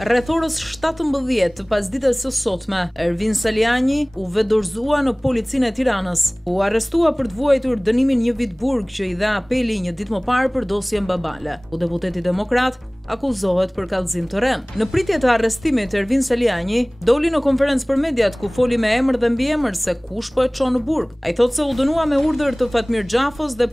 Rreth orës shtatëmbëdhjetë të pasdites së sotme, Ervin Salianji u vetëdorëzua në policinë e Tiranës. U arrestua për të vuajtur dënimin një vit burg që i dha apeli një ditë më parë për dosjen Babale, ku deputeti demokrat akuzohet për kallëzim të rremë. Në pritje të arrestimit, Ervin Salianji doli në konferencë për mediat ku foli me emër dhe mbiemër se kush po e çon në burg. Ai thotë se u dënua me urdhër të Fatmir Xhafës dhe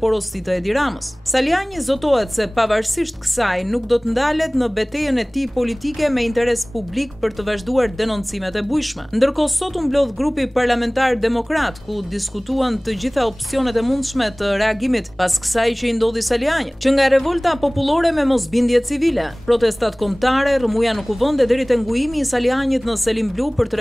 porosi të Edi Ramës. Salianji zotohet se pavarësisht kësaj nuk do të ndalet në betejën e tij politike me interes publik për të vazhduar denoncimet e bujshme. Ndërkohë sot u mblodh grupi parlamentar demokrat ku diskutuan të gjitha opsionet e mundshme të reagimit pas kësaj që i ndodhi Salianjit. Që nga revolta popullore me mosbindje civile, protestat kombëtare, rrëmuja në Kuvend e deri te ngujimi i Salianjit në selinë blu për të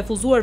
refuzuar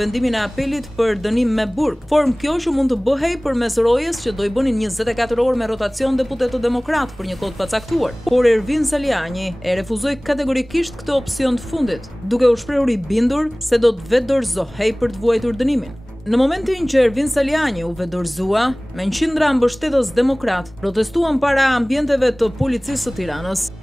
vendimin e Apelit për dënim me burg, formë kjo që mund të bëhej përmes rojës që do i bënin njëzet e katër orë me rotacion deputetët demokratë për një kohë të pacaktuar. Por Ervin Salianji e refuzoi kategorikisht këtë opsion të fundit. duke u shprehur i bindur se do të vetëdorëzohej për të vuajtur dënimin. Në momentin që Ervin Salianji u vetëdorëzua, me qindra mbështetës demokratë protestuan para ambienteve të Policisë së Tiranës,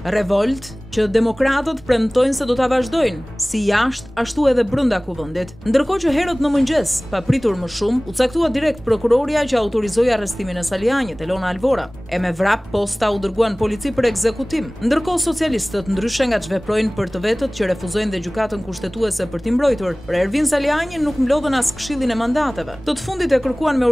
revoltë që demokratët premtojnë se do ta vazhdojnë, si jashtë, ashtu edhe brenda Kuvendit. Ndërkohë që herët në mëngjes, pa pritur më shumë, u caktua direkt prokurorja që autorizoi arrestimin e Salianjit, Elona Alvora. E me vrap posta u dërgua në polici për ekzekutim. Ndërkohë socialistët, ndryshe nga ç'veprojnë për të vetët që refuzojnë dhe Gjykatën Kushtetuese për t'i mbrojtur, për Ervin Salianjin nuk mblodhën as Këshillin e Mandateve. Këtë të fundit e kërkuan me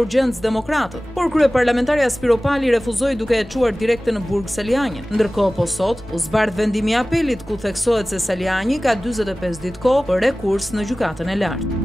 urgjencë demokratët. Por kryeparlamentarja Spiropali refuzoi duke e çuar direkt në burg Salianjin. Ndërkohë po sot, u zbardh vendimi i Apelit ku theksohet se Salianji ka dyzet e pesë ditë kohë për rekurs në Gjykatën e Lartë.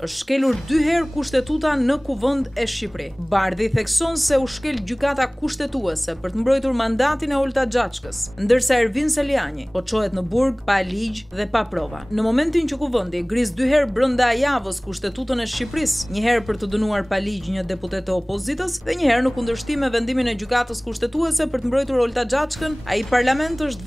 Është shkelur dy herë Kushtetuta në Kuvend e Shqipëri. Bardhi thekson se u shkel Gjykata Kushtetuese për të mbrojtur mandatin e Olta Xhaçkës, ndërsa Ervin Salianji po çohet në burg pa ligj dhe pa prova. Në momentin që Kuvendi gris dy herë brenda javës Kushtetutën e Shqipërisë, një herë për të dënuar pa ligj një deputet të opozitës dhe një herë në kundërshtim me vendimin e Gjykatës Kushtetuese për të mbrojtur Olta Xhaçkën, ai parlament është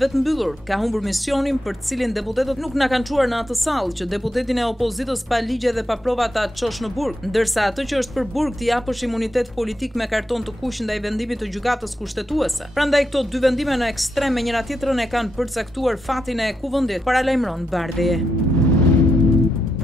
vetëmbyllur, ka humbur misionin për të cilin deputetët nuk na kanë çuar në atë sallë, që deputetin e opozitës pa ligje dhe pa prova ta çosh në burg, ndërsa atë që është për burg t'i japësh imunitet politik me karton të kuq ndaj vendimit të Gjykatës Kushtetuese. Prandaj këto dy vendime në ekstrem me njëra-tjetrën e kanë përcaktuar fatin e Kuvendit, paralajmëron Bardhi.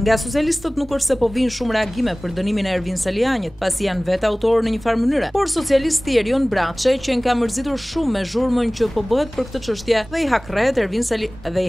Nga socialistët nuk është se po vijnë shumë reagime për dënimin e Ervin Salianjit, pasi janë vetë autorë në një farë mënyre, por socialisti Erion Braçe qenka mërzitur shumë me zhurmën që po bëhet për këtë çështje dhe i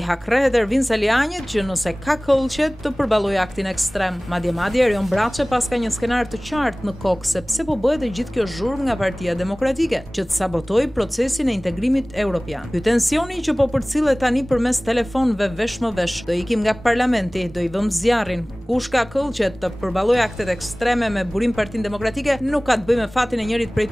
hakërrehet Ervin Salianjit që nëse ka këllqe të përballojë aktin ekstrem. Madje madje Erion Braçe paska një skenar të qartë në kokë se pse po bëhet e gjithë kjo zhurmë nga Partia Demokratike, që të sabotojë procesin e integrimit europian. Ky tensioni që po përcillet tani përmes telefonëve vesh më vesh, do ikim nga parlamenti, do i vëmë zjarrin, Kush ka këllqet të përballojë aktet ekstreme me burim Partinë Demokratike, nuk ka të bëjë me fatin e njërit prej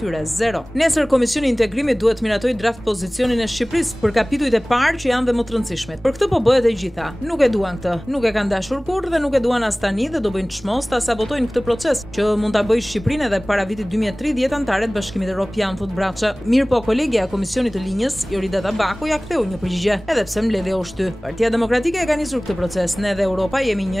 tyre. Zero. Nesër Komisioni i Integrimit duhet të miratojë draft-pozicionin e Shqipërisë për kapitujt e parë që janë dhe më të rëndësishmit. Për këtë po bëhet e gjitha. Nuk e duan këtë, nuk e kanë dashur kurrë dhe nuk e duan as tani dhe do bëjnë çmos ta sabotojnë këtë proces, që mund ta bëjë Shqipërinë edhe para vitit dy mijë e tridhjetë anëtare të Bashkimit Europian, thotë Braçe. Mirëpo kolegja e Komisionit të Linjës, Jorida Tabaku ia ktheu një përgjigje, edhe pse mbledhja u shty. Partia Demokratike e ka nisur këtë proces. Ne dhe Europa jemi një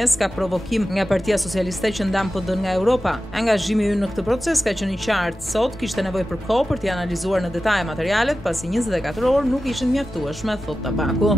e s'ka provokim nga Partia Socialiste që ndan PD-në nga Europa. Angazhimi ynë në këtë proces ka qenë i qartë. Sot kishte nevojë për kohë për t'i analizuar në detaje materialet, pasi njëzet e katër orë nuk ishin mjaftueshme, thotë Tabaku.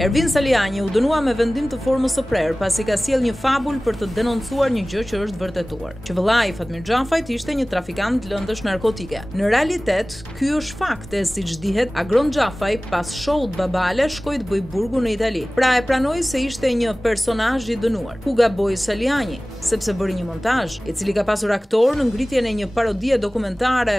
Ervin Salianji u dënua me vendim të formës së prerë, pasi ka sjellë një fabul, për të denoncuar një gjë që është vërtetuar, që vëllai i Fatmir Xhafajt ishte një trafikant lëndësh narkotike. Në realitet, Ky është fakt e siç dihet Agron Xhafaj pas show-ut Babale shkoi të bëjë burgun në Itali. Pra e pranoi se ishte një personazh i dënuar. Ku gaboi Salianji? Sepse bëri një montazh, i cili ka pasur aktorë në ngritjen e një parodie dokumentare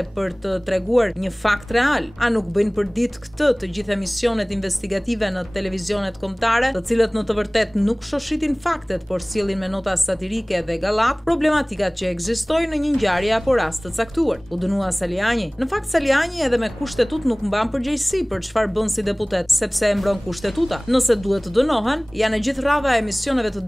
për të treguar një fakt real. A nuk bëjnë përditë këtë të gjithë emisionet investigative në televizionet kombëtare, të cilat në të vërtetë nuk shoshitin faktet, por sjellin me nota satirike dhe gallatë problematikat që ekzistojnë në një ngjarje apo rast caktuar, u dënua Salianji. Në fakt Salianji edhe me Kushtetutë nuk mban përgjegjësi për çfarë bën si deputet, sepse e mbron Kushtetuta. Nëse duhet të dënohen, janë e gjithë radha e emisioneve të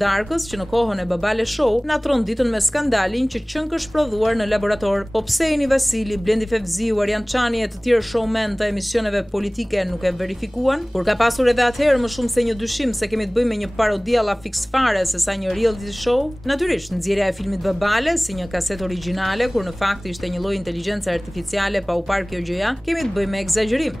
darkës që në kohën e Babale Show na tronditën me skandalin që qënkësh prodhuar në laborator. Po pse Eni Vasili, Blendi Fevziu, Arjan Çani e të tjerë showmen të emisioneve politike nuk e verifikuan? Kur ka pasur edhe atëherë më shumë se një dyshim se kemi të bëjmë me një parodi alla Fiks Fare sesa një reality Show? Natyrisht, nxjerrja e filmit Babale, si një kasetë origjinale, kur në fakt ishte një lloj inteligjence artificiale, pa u parë kjo gjëja, kemi të bëjmë me ekzagjerim.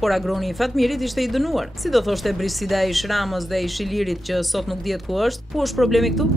Por Agroni i Fatmirit ishte i dënuar. Si do thoshte Brisida e ish Ramës dhe ish Ilirit, që sot nuk dihet ku është, ku është problemi këtu?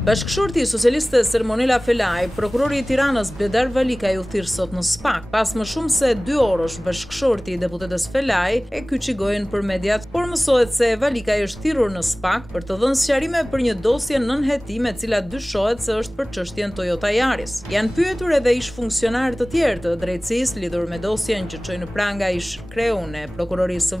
Bashkëshorti i socialistes Ermonela Felaj, prokurori i Tiranës Bledar Valikaj u thirr sot në SPAK. Pas më shumë se dy orësh, bashkëshorti i deputetes Felaj, e kyçi gojën për mediat, por mësohet se Valikaj është thirrur në SPAK për të dhënë sqarime për një dosje nën hetim e cila dyshohet se është për çështjen Toyota Yaris. Janë pyetur edhe ish-funksionarë të tjerë të drejtësisë lidhur me dosjen që çoi në pranga ish-kreun e Prokurorisë së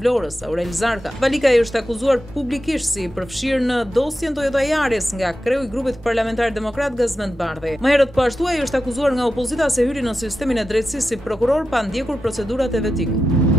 Vlorës, Aurel Zarka. Valikaj është akuzuar publikisht si i përfshirë në dosjen Toyota Yaris nga kreu i grupit parlamentar demokrat Gazment Bardhi. Më herët po ashtu ai është akuzuar nga opozita se hyri në sistemin e drejtësisë si prokuror pa ndjekur procedurat e vetingut.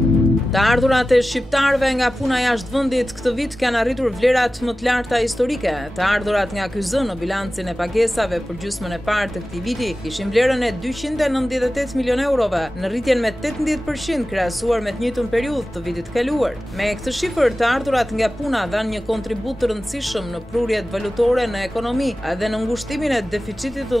Të ardhurat e shqiptarëve nga puna jashtë vendit këtë vit kanë arritur vlerat më të larta historike. Të ardhurat nga ky zë në bilancin e pagesave për gjysmën e parë të këtij viti kishin vlerën e dyqind e nëntëdhjetë e tetë milionë eurove, në rritje me tetëmbëdhjetë për qind krahasuar me të njëjtën periudhë të vitit të kaluar. Me këtë shifër, të ardhurat nga puna dhanë një kontribut të rëndësishëm në prurjet valutore në ekonomi dhe në ngushtimin e deficitit të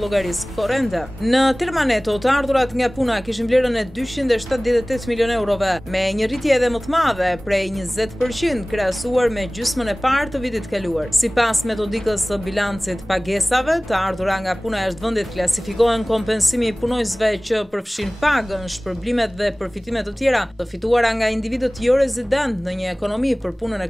llogarisë korrente. Në terma neto, të ardhurat nga puna kishin vlerën e dyqind e shtatëdhjetë e tetë milionë eurove, me një rritje edhe më të madhe, prej njëzet për qind krahasuar me gjysmën e parë të vitit të kaluar, sipas metodikës së bilancit. Sit të pagesave, të ardhura nga puna jashtë vendit klasifikohen kompensimi i punonjësve që përfshin pagën, shpërblimet dhe përfitime të tjera të fituara nga individët jorezidentë në një ekonomi për punën e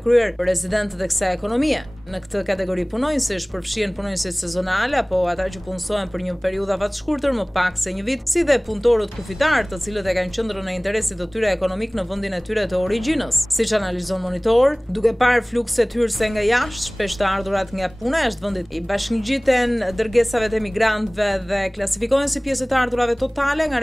kryer për rezidentët e kësaj ekonomie. Në këtë kategori punonjësish përfshihen punonjësit sezonalë apo ata që punësohen për një periudhë shkurtër më pak se një vit, si dhe punëtorët kufitarë, të cilët e kanë qendrën e interesit të tyre ekonomik në vendin e tyre të origjinës, siç analizon Monitor, duke parë flukset hyrëse nga jashtë, shpesh të ardhurat nga puna jashtë vendit, i bashkëngjiten dërgesave të emigrantëve dhe klasifikohen si pjesë e të ardhurave totale nga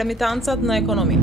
remitancat në ekonomi.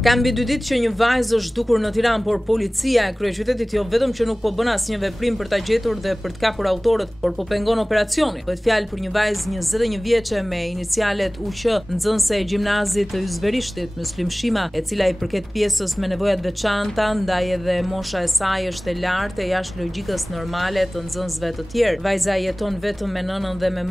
Ka mbi dy ditë që një vajzë është zhdukur në Tiranë, por policia e kryeqytetit jo vetëm që nuk po bën asnjë veprim për ta gjetur dhe për të kapur autorët, por po pengon operacionin. Bëhet fjalë për një vajzë njëzet e një vjeçe me inicialet UQ, nxënëse e gjimnazit të Yzberishtit, Myslim Shima, e cila i përket pjesës me nevoja të veçanta, ndaj edhe mosha e saj është e lartë e jashtë logjikës normale të nxënësve të tjerë. Vajza jeton vetëm me nënën dhe me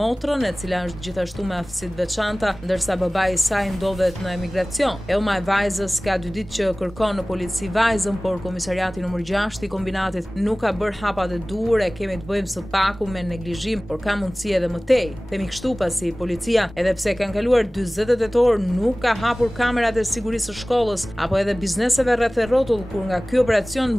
motrën, e cila është gjithashtu me si të veçanta, ndërsa babai i saj ndodhet në emigracion. Ëma e vajzës ka dy ditë që kërkon në polici vajzën, por komisariati numër gjashtë i Kombinatit nuk ka bërë hapat e duhur, kemi të bëjmë së paku me neglizhim, por ka mundësi edhe më tej, themi kështu pasi policia edhe pse kanë kaluar dyzet e tetë orë nuk ka hapur kamerat e sigurisë së shkollës apo edhe bizneseve rreth e rrotull kur nga ky operacion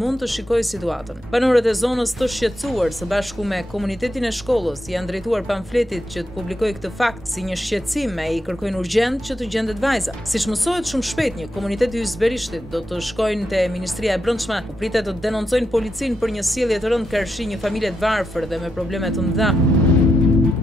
mund të shikojë situatën. Banorët e zonës të shqetësuar së bashku me komunitetin e shkollës i janë drejtuar Pamfletit që të publikojë këtë fakt si një shqetësim e i kërkojnë urgjent që të gjendet vajza. Siç mësohet shumë shpejt një komunitet i Yzberishtit do të shkojnë te Ministria e Brendshme, ku pritet të denoncojnë policinë për një sjellje të rëndë karshi një familje të varfër dhe me probleme të mëdha.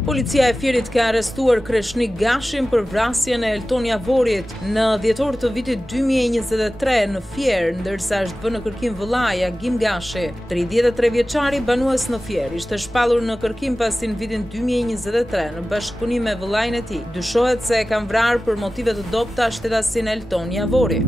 Policia e Fierit ka arrestuar Kreshnik Gashin për vrasjen e Elton Javorit, Në dhjetor të vitit dy mijë e njëzet e tre në Fier, ndërsa është vënë në kërkim vëllai Agim Gashi, tridhjetë e tre vjeçari banues në Fier, ishte shpallur në kërkim pasi në vitin dy mijë e njëzet e tre në bashkëpunim me vëllain e tij, dyshohet se e kanë vrarë për motive të dobëta shtetasin Elton Javori.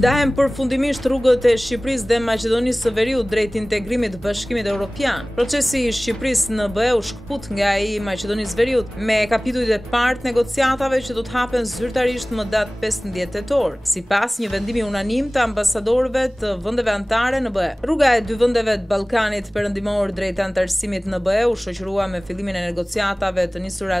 Ndahen përfundimisht rrugët e Shqipërisë dhe Maqedonisë së Veriut drejt integrimit të Bashkimit Evropian. Procesi i Shqipërisë në BE u Shkëput nga i Maqedonisë Veriut, me kapitujt e parë të negociatave që do të hapen zyrtarisht më datë 15 tetor, sipas një vendimi unanim të ambasadorëve të vendeve anëtare në BE. Rruga e dy vendeve të Ballkanit Perëndimor drejt anëtarësimit në BE u shoqërua me fillimin e negociatave të nisura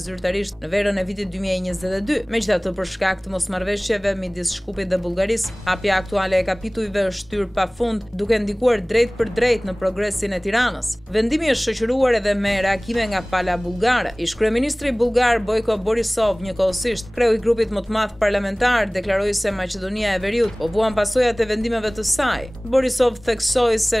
zyrtarisht në verën e vitit dy mijë e njëzet e dy. Megjithatë, për shkak të mosmarrëveshjeve midis Shkupit dhe Bullgarisë, hapja aktuale e kapitujve është shtyrë pafund, duke ndikuar drejtpërdrejt në progresin e Tiranës. Vendimi është shoqëruar edhe me reagime nga pala bullgare. Ish-kryeministri bullgar Bojko Borisov, njëkohësisht kreu i grupit më të madh parlamentar, deklaroi se Maqedonia e Veriut po vuan pasojat e vendimeve të saj. Borisov theksoi se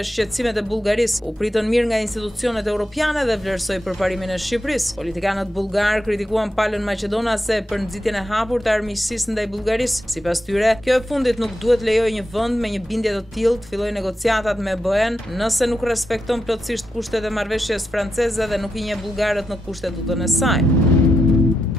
shqetësimet e Bullgarisë u pritën mirë nga institucionet europiane dhe vlerësoi përparimin e Shqipërisë. Politikanët bullgarë kritikuan palën maqedonase për nxitjen e hapur të armiqësisë ndaj Bullgarisë. Sipas tyre, kjo e fundit nuk duhet të lejojë një vend me një bindje të tillë të fillojë negociatat me BE-në, nëse nuk respekton plotësisht kushtet e marrëveshjes franceze dhe nuk i njeh bullgarët në kushtetutën e saj.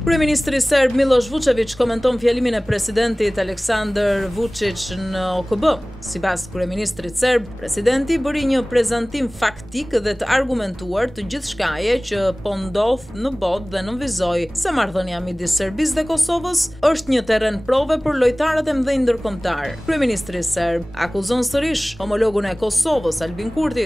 Kryeministri serb Millosh Vuçeviç komenton fjalimin e presidentit Aleksandër Vuçiç në OKB. Sipas kryeministrit serb, presidenti bëri një prezantim faktik dhe të argumentuar të gjithçkaje që po ndodh në botë dhe nënvizoi se marrëdhënia midis Serbisë dhe Kosovës është një terren prove për lojtarët e mëdhenj ndërkombëtarë. Kryeministri serb akuzon sërish homologun e Kosovës, Albin Kurti,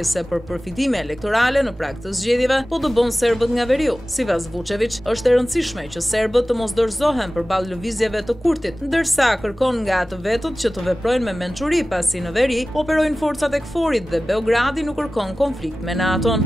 se për përfitime elektorale në prag të zgjedhjeve po dëbon serbët nga veriu. Sipas Vuçeviç, është e rëndësishme që serbët të mos dorëzohen përballë lëvizjeve të Kurtit, ndërsa kërkon nga të vetët që të veprojnë me mençuri, pasi në veri operojnë forcat e KFOR-it dhe Beogradi nuk kërkon konflikt. Me NATO-n,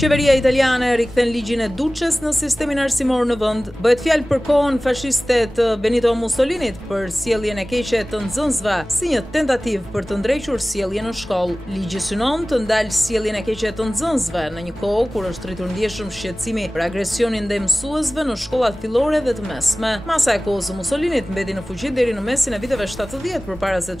Qeveria italiane rikthen ligjin e Duçes në sistemin arsimor në vend. Bëhet fjalë për kohën fashiste të Benito Mussolinit për sjelljen e keqe të nxënësve, si një tentativë për të ndrequr sjelljen në shkollë. Ligji synon të ndalë sjelljen e keqe të nxënësve në një kohë kur është rritur ndjeshëm shqetësimi për agresionin ndaj mësuesve në shkollat fillore dhe të mesme. Masa e kohës së Mussolinit mbeti në fuqi deri në mesin e viteve shtatëdhjetë përpara se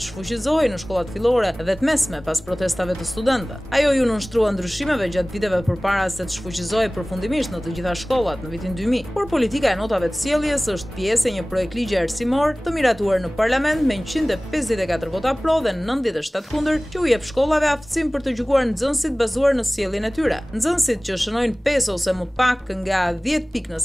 të shfuqizohej në shkollat fillore dhe të mesme pas protestave të studentëve. Ajo iu nënshtrua ndryshimeve gjatë viteve përpara se të shfuqizohej përfundimisht në të gjitha shkollat në vitin dy mijë, por politika e notave të sjelljes është pjesë e një projektligji arsimor të miratuar në Parlament me njëqind e pesëdhjetë e katër vota pro dhe nëntëdhjetë e shtatë kundër që u jep shkollave aftësinë për të gjykuar nxënësit bazuar në sjelljen e tyre. Nxënësit që shënojnë pesë ose më pak nga dhjetë pikë në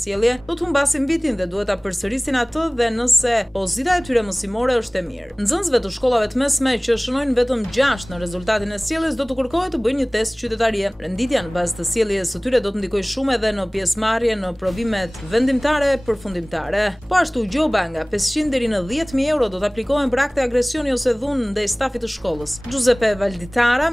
sjellje do të humbasin vitin dhe duhet ta përsërisin atë dhe nëse pozita e tyre mësimore është e mirë. Nxënësve të shkollave të mesme që shënojnë vetëm gjashtë në rezultatin e sjelljes do t'u kërkohet të bëjnë një test qytetarie. Renditja në bazë të sjelljes së tyre do të ndikojë shumë edhe në pjesëmarrjen në provimet vendimtare përfundimtare. Po ashtu, gjoba nga pesëqind deri në dhjetë mijë euro do të aplikohen për akte agresioni ose dhunë ndaj stafit të shkollës. Xhuzepe Valditara,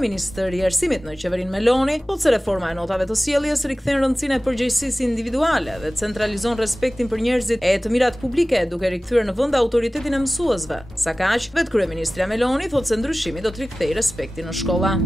ministër i Arsimit në. Qeverinë Meloni, thotë se reforma e notave të sjelljes rikthen rëndësinë e përgjegjësisë individuale dhe centralizon respektin për njerëzit e të mirat publike, duke rikthyer në vend autoritetin e mësuesve. Sakaq, vetë kryeministrja Meloni thotë se ndryshimi do të rikthejë respektin në shkolla.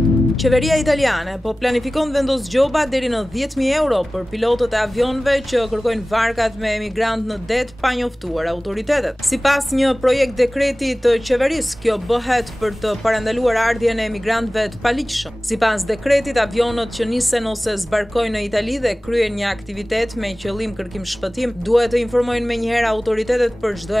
Qeveria italiane po planifikon të vendosë gjoba deri në dhjetë mijë euro për pilotët e avionëve që kërkojnë varkat me emigrantë në det, pa njoftuar autoritetet. Sipas një projektdekreti të qeverisë, kjo bëhet për të parandaluar ardhjen e emigrantëve të paligjshëm. Sipas dekretit, avionët që nisen ose zbarkojnë në Itali dhe kryejnë një aktivitet me qëllim kërkim-shpëtim duhet të informojnë menjëherë autoritetet për çdo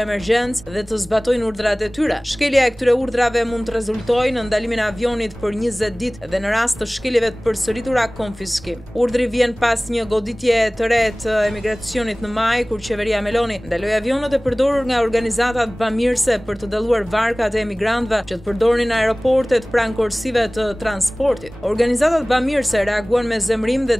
emergjencë dhe të zbatojnë urdhrat e tyre. Shkelja e këtyre urdhrave mund të rezultojë në ndalimin e avionit për njëzet ditë dhe në rast të shkeljeve të përsëritura konfiskim. Urdhri vjen pas një goditjeje të re të emigracionit në maj, kur qeveria Meloni ndaloi avionët e përdorur nga organizatat bamirëse për të dalluar varkat e emigrantëve që të përdornin aeroportet pranë korsive të transportit. Organizatat bamirëse reaguan me zemërim dhe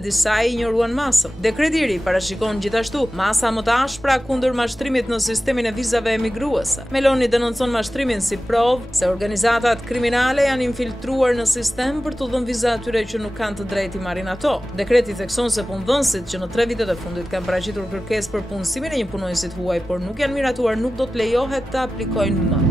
disa i injoruan masën. Dekreti i ri parashikon gjithashtu masa më të ashpra kundër mashtrimit në sistemin e vizave emigruese. Meloni denoncon mashtrimin si provë se organizatat kriminale janë infiltruar truar në sistem për t'u dhënë viza atyre që nuk kanë të drejtë t'i marrin ato. Dekreti thekson se punëdhënësit që në tre vitet e fundit kanë paraqitur kërkesë për punësimin e një punonjësi të huaj, por nuk janë miratuar, nuk do të lejohet të aplikojnë më.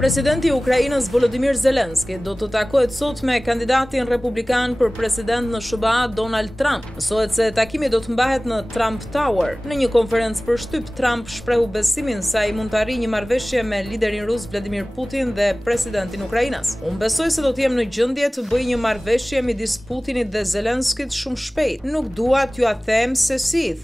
Presidenti i Ukrainës Volodymyr Zelensky do të takohet sot me kandidatin republikan për president në SHBA, Donald Trump. Mësohet se takimi do të mbahet në Trump Tower. Në një konferencë për shtyp, Trump shprehu besimin se ai mund të arrijë një marrëveshje me liderin rus Vladimir Putin dhe presidentin ukrainas. Unë besoj se do të jem në gjendje të bëj një marrëveshje midis Putinit dhe Zelenskyt shumë shpejt. Nuk dua t'jua them se si,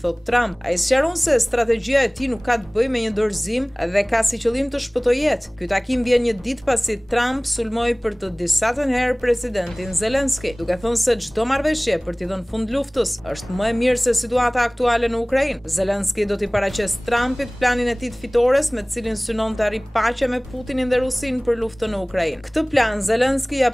thotë Trump. Ai sqaron se strategjia e tij nuk ka të bëjë me një dorëzim dhe ka si qëllim të shpëtojë jetë. Ky takim vjen një ditë pasi Trump sulmoi për të disatën herë presidentin Zelensky, duke thënë se çdo marrëveshje për t'i dhënë fund luftës është më e mirë se situata aktuale në Ukrainë. Zelensky do t'i paraqesë Trumpit planin e tij të fitores me të cilin synon të arrijë paqe me Putinin dhe Rusinë për luftën në Ukrainë. Këtë plan Zelensky ia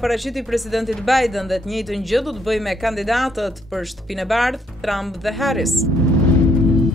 paraqiti presidentit Biden dhe të njëjtën gjë do të bëjë me kandidatët për Shtëpinë e Bardhë, Trump dhe Harris.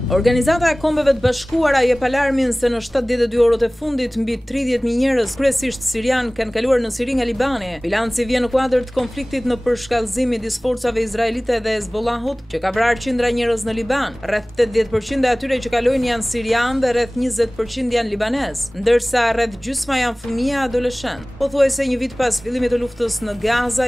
Organizata e Kombeve të Bashkuara jep alarmin se në shtatëdhjetë e dy orët e fundit mbi tridhjetë mijë njerëz, kryesisht sirianë, kanë kaluar në Siri nga Libani. Bilanci vjen në kuadër të konfliktit në përshkallëzim midis forcave izraelite dhe Hezbollahut, që ka vrarë qindra njerëz në Liban. Rreth tetëdhjetë për qind e atyre që kalojnë janë sirianë dhe rreth njëzet për qind janë libanezë, ndërsa rreth gjysma janë fëmijë e adoleshentë. Pothuajse një vit pas fillimit të luftës në Gaza,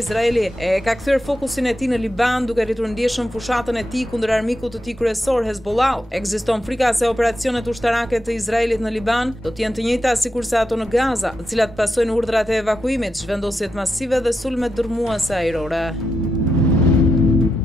Izraeli e ka kthyer fokusin e tij në Liban, duke rritur ndjeshëm fushatën e tij kundër armikut të tij kryesor, Hezbollahu. Ekziston frika se operacionet ushtarake të Izraelit në Liban do të jenë të njëjta sikurse ato në Gaza, të cilat pasojnë urdhrat e evakuimit, zhvendosjet masive dhe sulmet dërrmuese ajrore.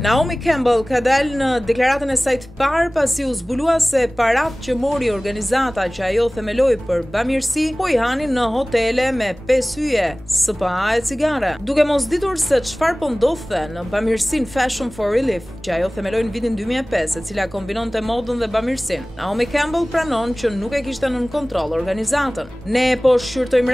Naomi Campbell ka dalë në deklaratën e saj të parë pasi u zbulua se paratë që mori organizata që ajo themeloi për bamirësi po i hanin në hotele me pesë yje, SPA e cigare. Duke mos ditur se çfarë po ndodhte në bamirësinë Fashion for Relief, që ajo themeloi në vitin dy mijë e pesë, e cila kombinonte modën dhe bamirësinë, Naomi Campbell pranon që nuk e kishte nën kontroll organizatën. Ne po shqyrtojmë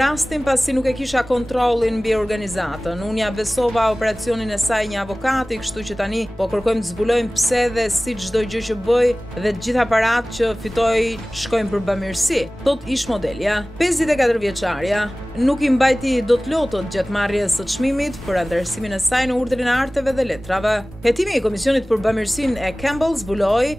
rastin pasi nuk e kisha kontrollin mbi organizatën. Unë ia besova operacionin e saj një avokati, kështu që tani po kërkojmë të zbulojmë pse dhe si çdo gjë që bëj dhe të gjitha paratë që fitoj shkojnë për bamirësi, thotë ish-modelja. 54-vjeçarja nuk i mbajti dot lotët gjatë marrjes së çmimit për anëtarësimin e saj në Urdhrin e Arteve dhe Letrave. Hetimi i Komisionit për Bamirësinë e Campbell zbuloi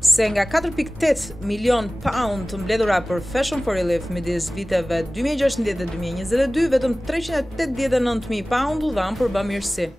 se nga katër pikë tetë milionë paund të mbledhura për Fashion for Relief midis viteve dy mijë e gjashtëmbëdhjetë dhe dy mijë e njëzet e dy, vetëm treqind e tetëdhjetë e nëntë mijë paund u dhanë për bamirësi.